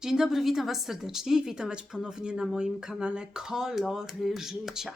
Dzień dobry, witam Was serdecznie i witam Was ponownie na moim kanale Kolory Życia.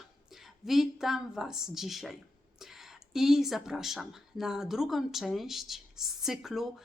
Witam Was dzisiaj i zapraszam na drugą część z cyklu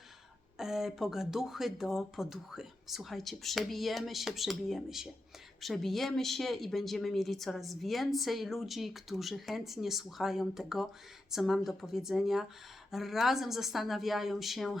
e, Pogaduchy do Poduchy. Słuchajcie, przebijemy się, przebijemy się. Przebijemy się i będziemy mieli coraz więcej ludzi, którzy chętnie słuchają tego, co mam do powiedzenia. Razem zastanawiają się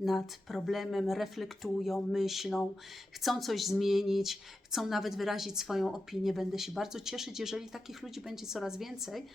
nad problemem, reflektują, myślą, chcą coś zmienić, chcą nawet wyrazić swoją opinię. Będę się bardzo cieszyć, jeżeli takich ludzi będzie coraz więcej,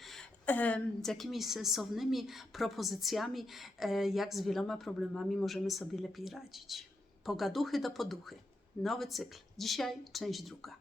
z jakimiś sensownymi propozycjami, e, jak z wieloma problemami możemy sobie lepiej radzić. Pogaduchy do poduchy. Nowy cykl. Dzisiaj część druga.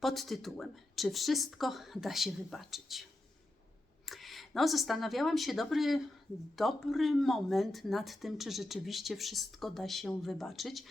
Pod tytułem Czy wszystko da się wybaczyć? No, zastanawiałam się dobry, dobry moment nad tym, czy rzeczywiście wszystko da się wybaczyć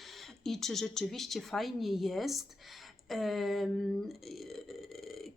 i czy rzeczywiście fajnie jest,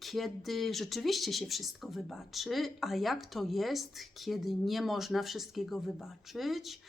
kiedy rzeczywiście się wszystko wybaczy, a jak to jest, kiedy nie można wszystkiego wybaczyć.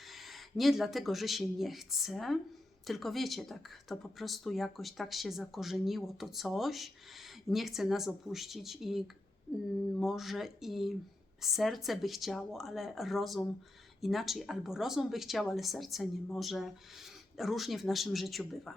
Nie dlatego, że się nie chce, tylko wiecie, tak, to po prostu jakoś tak się zakorzeniło to coś, nie chce nas opuścić i mm, może i serce by chciało, ale rozum inaczej, albo rozum by chciał, ale serce nie może. Różnie w naszym życiu bywa.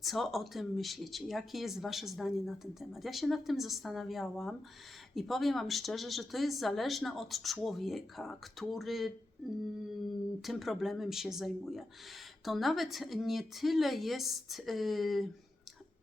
Co o tym myślicie? Jakie jest Wasze zdanie na ten temat? Ja się nad tym zastanawiałam i powiem Wam szczerze, że to jest zależne od człowieka, który mm, tym problemem się zajmuje. To nawet nie tyle jest y,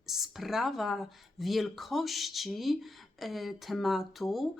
sprawa wielkości y, tematu,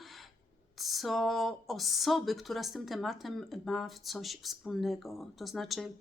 co osoby, która z tym tematem ma coś wspólnego. To znaczy,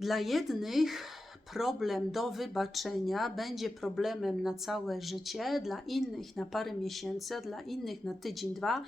dla jednych problem do wybaczenia będzie problemem na całe życie, dla innych na parę miesięcy, dla innych na tydzień, dwa,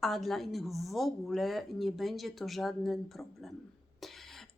a dla innych w ogóle nie będzie to żaden problem.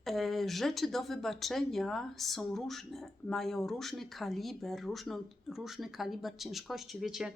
E, Rzeczy do wybaczenia są różne, mają różny kaliber, różną, różny kaliber ciężkości. Wiecie,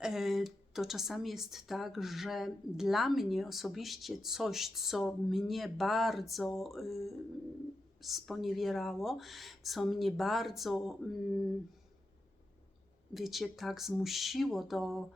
e, to czasami jest tak, że dla mnie osobiście coś, co mnie bardzo y, sponiewierało, co mnie bardzo, mm, wiecie, tak zmusiło do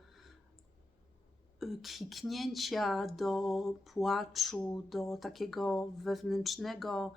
y, kiknięcia, do płaczu, do takiego wewnętrznego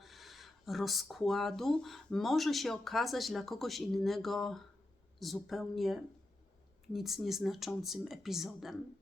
rozkładu, może się okazać dla kogoś innego zupełnie nic nieznaczącym epizodem.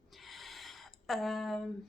Em,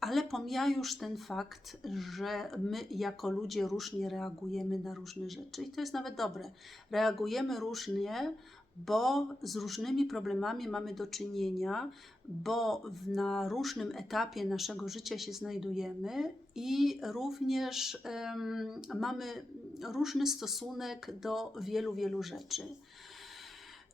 Ale pomija już ten fakt, że my jako ludzie różnie reagujemy na różne rzeczy i to jest nawet dobre. Reagujemy różnie, bo z różnymi problemami mamy do czynienia, bo na różnym etapie naszego życia się znajdujemy i również em, mamy różny stosunek do wielu, wielu rzeczy.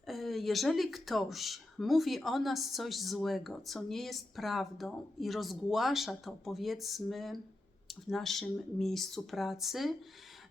E, Jeżeli ktoś mówi o nas coś złego, co nie jest prawdą i rozgłasza to, powiedzmy, w naszym miejscu pracy,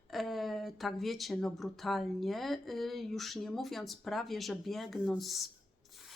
e, tak wiecie, no brutalnie, e, już nie mówiąc prawie, że biegnąc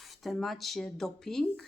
w temacie doping,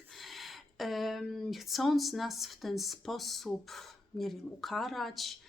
chcąc nas w ten sposób, nie wiem, ukarać,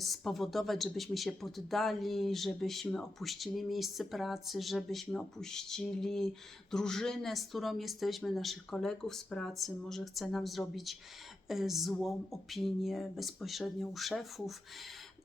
spowodować, żebyśmy się poddali, żebyśmy opuścili miejsce pracy, żebyśmy opuścili drużynę, z którą jesteśmy, naszych kolegów z pracy, może chce nam zrobić e, złą opinię bezpośrednio u szefów.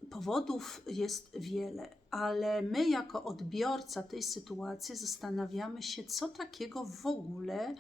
Powodów jest wiele, ale my, jako odbiorca tej sytuacji, zastanawiamy się, co takiego w ogóle e,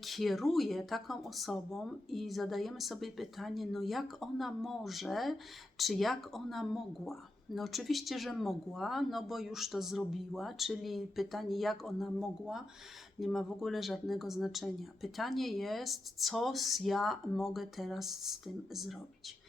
kieruje taką osobą i zadajemy sobie pytanie, no jak ona może, czy jak ona mogła. No oczywiście, że mogła, no bo już to zrobiła, czyli pytanie, jak ona mogła, nie ma w ogóle żadnego znaczenia. Pytanie jest, co ja mogę teraz z tym zrobić.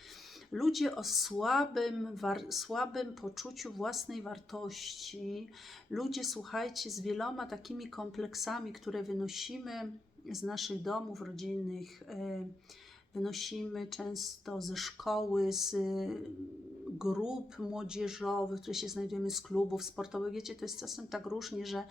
Ludzie o słabym, war, słabym poczuciu własnej wartości, ludzie, słuchajcie, z wieloma takimi kompleksami, które wynosimy z naszych domów rodzinnych, e, wynosimy często ze szkoły, z grup młodzieżowych, które się znajdujemy, z klubów sportowych. Wiecie, to jest czasem tak różnie, że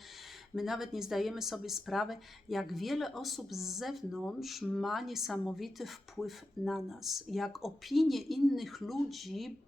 my nawet nie zdajemy sobie sprawy, jak wiele osób z zewnątrz ma niesamowity wpływ na nas, jak opinie innych ludzi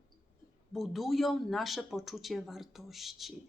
budują nasze poczucie wartości.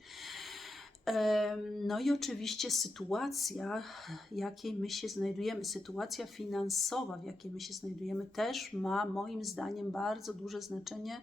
No i oczywiście sytuacja, w jakiej my się znajdujemy, sytuacja finansowa, w jakiej my się znajdujemy, też ma moim zdaniem bardzo duże znaczenie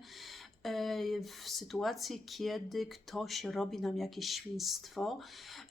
e, w sytuacji, kiedy ktoś robi nam jakieś świństwo,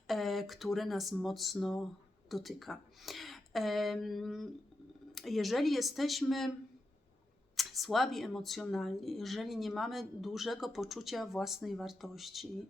e, które nas mocno dotyka. Jeżeli jesteśmy słabi emocjonalnie, jeżeli nie mamy dużego poczucia własnej wartości,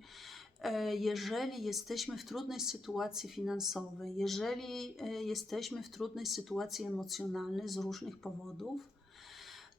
jeżeli jesteśmy w trudnej sytuacji finansowej, jeżeli e, jesteśmy w trudnej sytuacji emocjonalnej z różnych powodów,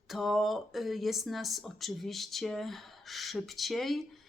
to e, jest nas oczywiście szybciej, e,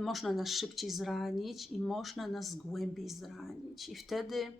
można nas szybciej zranić i można nas głębiej zranić. I wtedy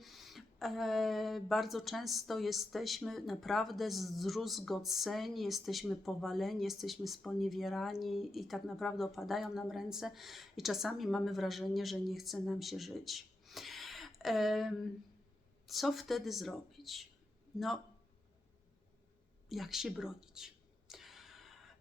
e, bardzo często jesteśmy naprawdę zdruzgoceni, jesteśmy powaleni, jesteśmy sponiewierani i tak naprawdę opadają nam ręce i czasami mamy wrażenie, że nie chce nam się żyć. Em, Co wtedy zrobić? No, jak się bronić?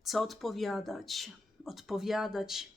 Co odpowiadać? Odpowiadać,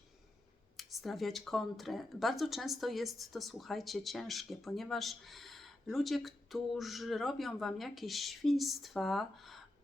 stawiać kontrę. Bardzo często jest to, słuchajcie, ciężkie, ponieważ ludzie, którzy robią wam jakieś świństwa,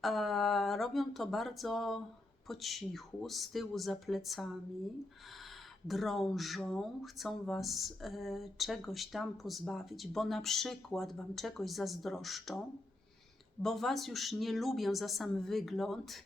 a robią to bardzo po cichu, z tyłu za plecami, drążą, chcą was e, czegoś tam pozbawić, bo na przykład wam czegoś zazdroszczą, bo was już nie lubią za sam wygląd,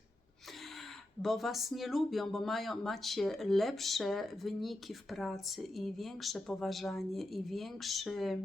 bo was nie lubią, bo mają, macie lepsze wyniki w pracy i większe poważanie i większy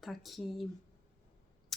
taki,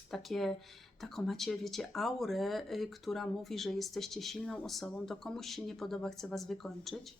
takie, taką macie, wiecie, aurę, y, która mówi, że jesteście silną osobą, to komuś się nie podoba, chce was wykończyć.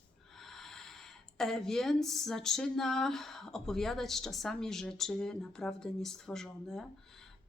E, Więc zaczyna opowiadać czasami rzeczy naprawdę niestworzone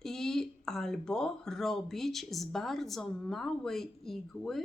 i albo robić z bardzo małej igły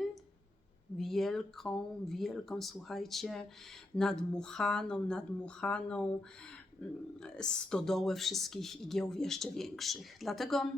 wielką, wielką, słuchajcie, nadmuchaną, nadmuchaną mm, stodołę wszystkich igieł jeszcze większych. Dlatego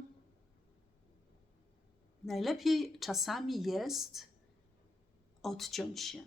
najlepiej czasami jest odciąć się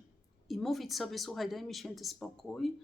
i mówić sobie: Słuchaj, daj mi święty spokój.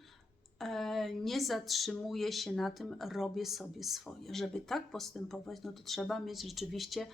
e, Nie zatrzymuję się na tym, robię sobie swoje. Żeby tak postępować, no to trzeba mieć rzeczywiście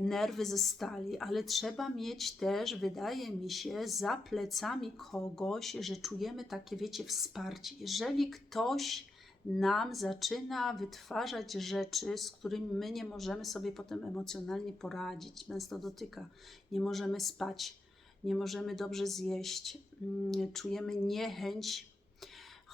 nerwy ze stali, ale trzeba mieć też, wydaje mi się, za plecami kogoś, że czujemy takie, wiecie, wsparcie. Jeżeli ktoś nam zaczyna wytwarzać rzeczy, z którymi my nie możemy sobie potem emocjonalnie poradzić, nas to dotyka, nie możemy spać, nie możemy dobrze zjeść, mm, czujemy niechęć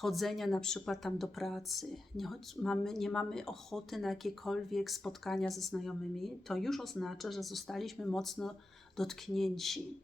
chodzenia na przykład tam do pracy, nie, mamy, nie mamy ochoty na jakiekolwiek spotkania ze znajomymi, to już oznacza, że zostaliśmy mocno dotknięci.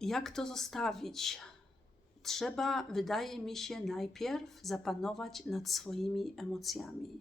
Jak to zostawić? Trzeba, wydaje mi się, najpierw zapanować nad swoimi emocjami.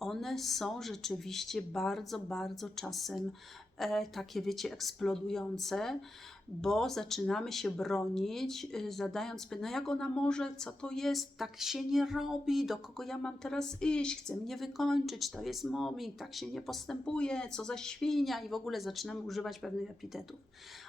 One są rzeczywiście bardzo, bardzo czasem e, takie, wiecie, eksplodujące, bo zaczynamy się bronić, y, zadając pytanie, no jak ona może, co to jest, tak się nie robi, do kogo ja mam teraz iść, chce mnie wykończyć, to jest mobbing, tak się nie postępuje, co za świnia i w ogóle zaczynamy używać pewnych epitetów.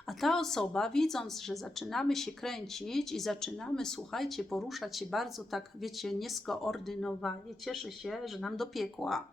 A ta osoba, widząc, że zaczynamy się kręcić i zaczynamy, słuchajcie, poruszać się bardzo tak, wiecie, nieskoordynowanie, cieszy się, że nam dopiekła,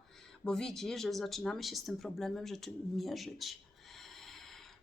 bo widzi, że zaczynamy się z tym problemem rzeczy mierzyć.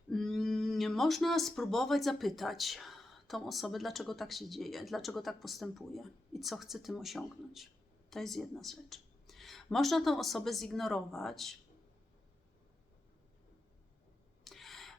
Mm, Można spróbować zapytać tą osobę, dlaczego tak się dzieje, dlaczego tak postępuje i co chce tym osiągnąć. To jest jedna rzecz. Można tą osobę zignorować.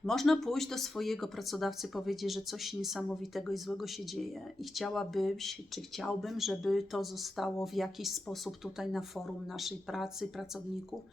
Można pójść do swojego pracodawcy, powiedzieć, że coś niesamowitego i złego się dzieje i chciałabym, czy chciałbym, żeby to zostało w jakiś sposób tutaj na forum naszej pracy, pracowników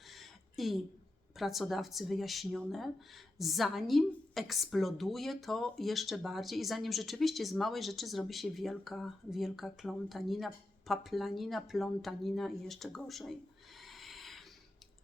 i pracodawcy wyjaśnione, zanim eksploduje to jeszcze bardziej i zanim rzeczywiście z małej rzeczy zrobi się wielka, wielka klątanina, paplanina, plątanina i jeszcze gorzej.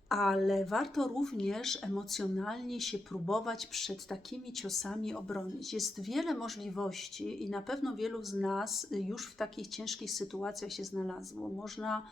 Ale warto również emocjonalnie się próbować przed takimi ciosami obronić. Jest wiele możliwości i na pewno wielu z nas już w takich ciężkich sytuacjach się znalazło. Można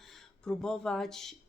próbować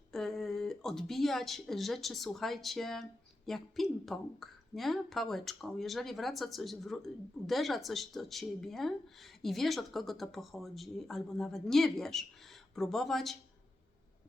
odbijać rzeczy, słuchajcie, jak ping-pong. nie? Pałeczką. Jeżeli wraca coś, uderza coś do ciebie i wiesz od kogo to pochodzi, albo nawet nie wiesz, próbować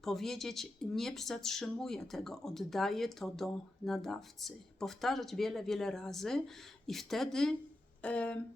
powiedzieć, nie zatrzymuję tego, oddaję to do nadawcy. Powtarzać wiele, wiele razy i wtedy em,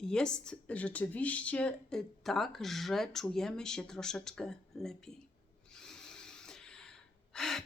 jest rzeczywiście y, tak, że czujemy się troszeczkę lepiej.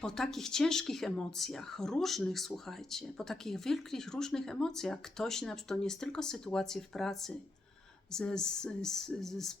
Po takich ciężkich emocjach, różnych, słuchajcie, po takich wielkich, różnych emocjach, ktoś, na przykład, to nie jest tylko sytuacje w pracy, ze,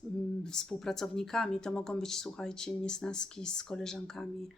mm, współpracownikami, to mogą być, słuchajcie, niesnaski z koleżankami.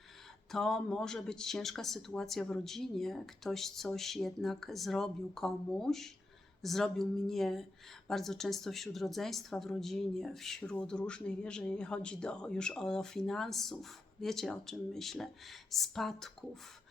To może być ciężka sytuacja w rodzinie. Ktoś coś jednak zrobił komuś, zrobił mnie. Bardzo często wśród rodzeństwa w rodzinie, wśród różnych, jeżeli chodzi do, już o finansów, wiecie o czym myślę, spadków,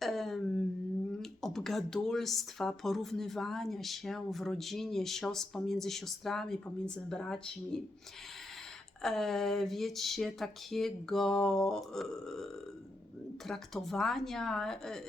em, obgadulstwa, porównywania się w rodzinie, siostr pomiędzy siostrami, pomiędzy braćmi. E, wiecie, takiego e, traktowania e,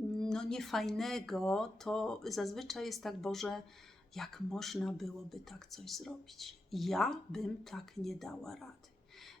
no niefajnego, to zazwyczaj jest tak, Boże, jak można byłoby tak coś zrobić? Ja bym tak nie dała rady.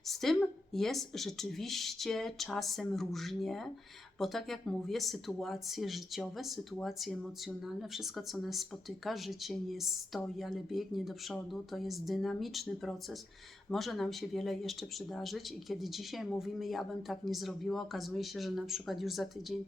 Z tym jest rzeczywiście czasem różnie, bo tak jak mówię, sytuacje życiowe, sytuacje emocjonalne, wszystko co nas spotyka, życie nie stoi, ale biegnie do przodu, to jest dynamiczny proces. Może nam się wiele jeszcze przydarzyć i kiedy dzisiaj mówimy, ja bym tak nie zrobiła, okazuje się, że na przykład już za tydzień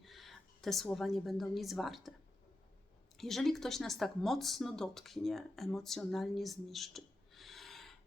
te słowa nie będą nic warte. Jeżeli ktoś nas tak mocno dotknie, emocjonalnie zniszczy,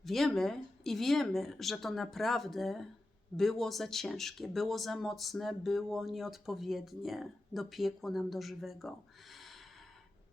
wiemy i wiemy, że to naprawdę było za ciężkie, było za mocne, było nieodpowiednie, dopiekło nam do żywego.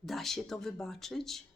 Da się to wybaczyć?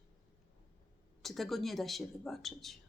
Czy tego nie da się wybaczyć?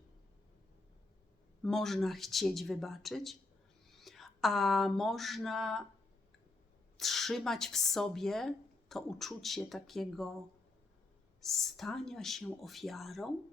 Można chcieć wybaczyć, a można trzymać w sobie to uczucie takiego stania się ofiarą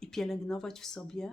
i pielęgnować w sobie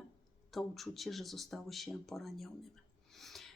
to uczucie, że zostało się poranionym.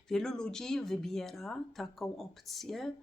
Wielu ludzi wybiera taką opcję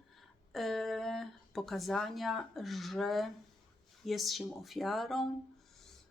e, pokazania, że jest się ofiarą,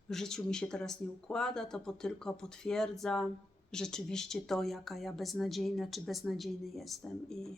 w życiu mi się teraz nie układa, to po, tylko potwierdza rzeczywiście to, jaka ja beznadziejna czy beznadziejny jestem i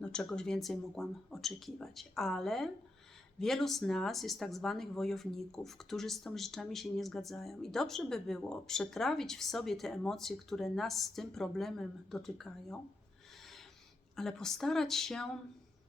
no, czegoś więcej mogłam oczekiwać. Ale wielu z nas jest tak zwanych wojowników, którzy z tymi rzeczami się nie zgadzają. I dobrze by było przetrawić w sobie te emocje, które nas z tym problemem dotykają, ale postarać się,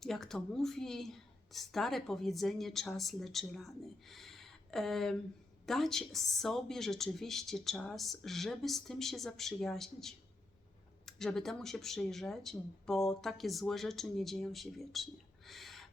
jak to mówi stare powiedzenie, czas leczy rany. Dać sobie rzeczywiście czas, żeby z tym się zaprzyjaźnić, żeby temu się przyjrzeć, bo takie złe rzeczy nie dzieją się wiecznie.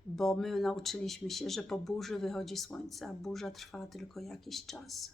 Bo my nauczyliśmy się, że po burzy wychodzi słońce, a burza trwa tylko jakiś czas.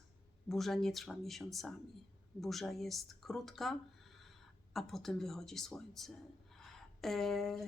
Burza nie trwa miesiącami. Burza jest krótka, a potem wychodzi słońce. E,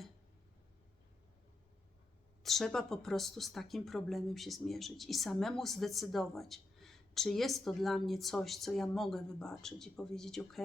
trzeba po prostu z takim problemem się zmierzyć i samemu zdecydować, czy jest to dla mnie coś, co ja mogę wybaczyć i powiedzieć: OK,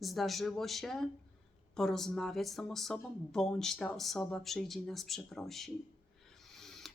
zdarzyło się, porozmawiać z tą osobą, bądź ta osoba przyjdzie i nas przeprosi,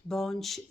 bądź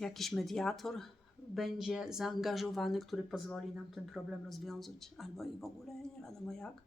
jakiś mediator będzie zaangażowany, który pozwoli nam ten problem rozwiązać, albo i w ogóle nie wiadomo jak.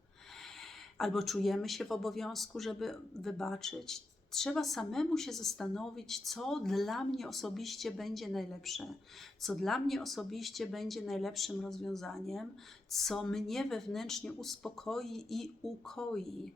Albo czujemy się w obowiązku, żeby wybaczyć. Trzeba samemu się zastanowić, co dla mnie osobiście będzie najlepsze, co dla mnie osobiście będzie najlepszym rozwiązaniem, co mnie wewnętrznie uspokoi i ukoi,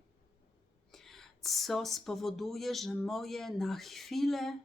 co spowoduje, że moje na chwilę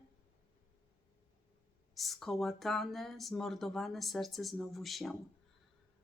skołatane, zmordowane serce znowu się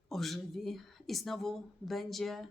ożywi i znowu będzie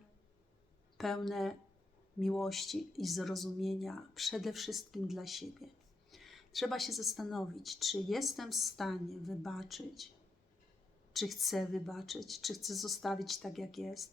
pełne miłości i zrozumienia przede wszystkim dla siebie. Trzeba się zastanowić, czy jestem w stanie wybaczyć, czy chcę wybaczyć, czy chcę zostawić tak, jak jest,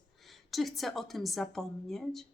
czy chcę o tym zapomnieć,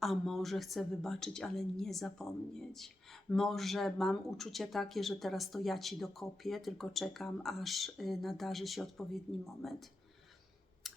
a może chcę wybaczyć, ale nie zapomnieć. Może mam uczucie takie, że teraz to ja ci dokopię, tylko czekam, aż y, nadarzy się odpowiedni moment.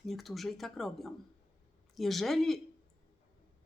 Niektórzy i tak robią. Jeżeli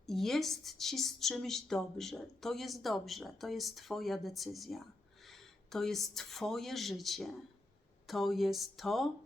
jest ci z czymś dobrze, to jest dobrze, to jest Twoja decyzja, to jest Twoje życie, to jest to,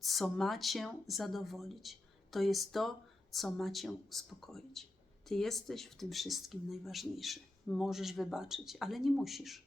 co ma Cię zadowolić, to jest to, co ma Cię uspokoić. Ty jesteś w tym wszystkim najważniejszy. Możesz wybaczyć, ale nie musisz.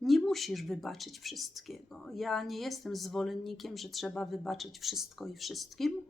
Nie musisz wybaczyć wszystkiego. Ja nie jestem zwolennikiem, że trzeba wybaczyć wszystko i wszystkim,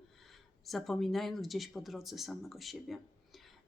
zapominając gdzieś po drodze samego siebie.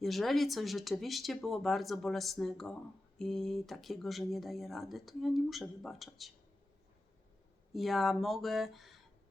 Jeżeli coś rzeczywiście było bardzo bolesnego i takiego, że nie daje rady, to ja nie muszę wybaczać. Ja mogę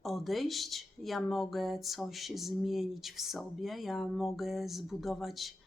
odejść, ja mogę coś zmienić w sobie, ja mogę zbudować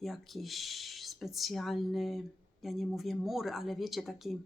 jakiś specjalny, ja nie mówię mur, ale wiecie, taki,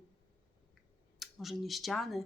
może nie ściany,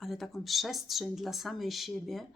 ale taką przestrzeń dla samej siebie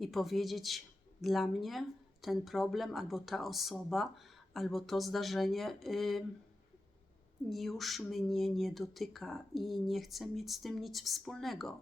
i powiedzieć: Dla mnie ten problem, albo ta osoba, albo to zdarzenie y, już mnie nie dotyka i nie chcę mieć z tym nic wspólnego.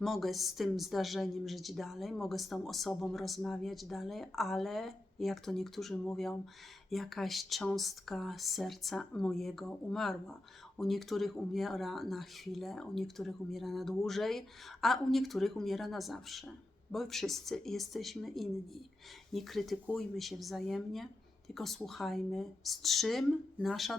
Mogę z tym zdarzeniem żyć dalej, mogę z tą osobą rozmawiać dalej, ale jak to niektórzy mówią, jakaś cząstka serca mojego umarła. U niektórych umiera na chwilę, u niektórych umiera na dłużej, a u niektórych umiera na zawsze, bo wszyscy jesteśmy inni. Nie krytykujmy się wzajemnie, tylko słuchajmy, z czym nasza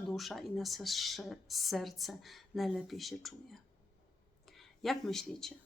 dusza i nasze serce najlepiej się czuje. Jak myślicie?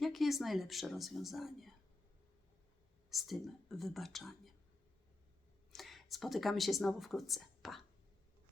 Jakie jest najlepsze rozwiązanie z tym wybaczaniem? Spotykamy się znowu wkrótce. Pa!